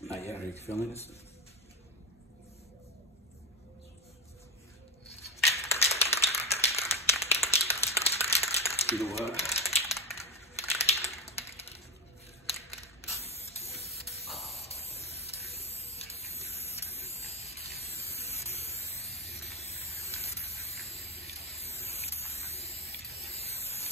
Not yet. Are you feeling this? You know what?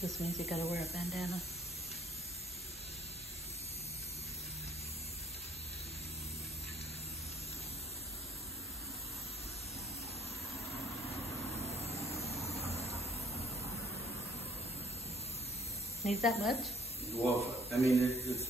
This means you gotta wear a bandana. Needs that much? Well, I mean, it, it's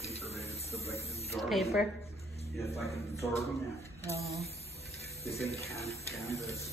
paper, but it's still like absorbing. Paper? Yeah, it's like absorbing, yeah. Oh, It's in canvas.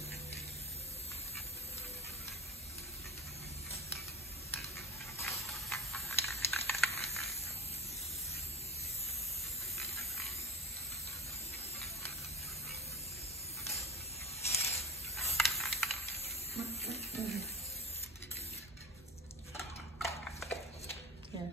Yeah.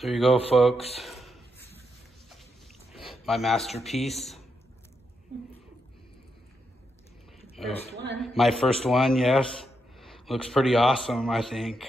There you go, folks. My masterpiece. First one. My first one, yes. Looks pretty awesome, I think.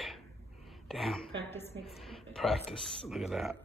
Damn, Practice makes perfect. practice. Look at that.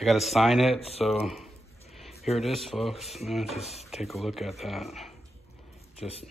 I gotta sign it, so here it is, folks. Just take a look at that. Just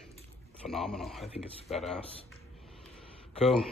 phenomenal. I think it's badass. Cool.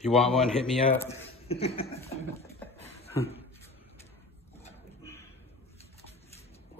You want one? Hit me up. what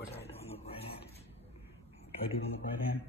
do I do on the right hand? Do I do it on the right hand?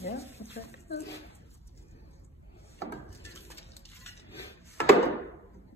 Yeah, that's right.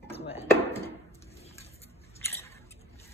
It's wet.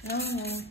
Oh.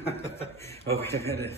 oh, wait a minute.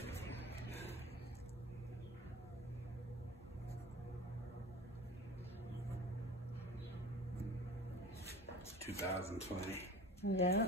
Two thousand twenty. Yeah.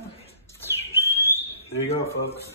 There you go, folks.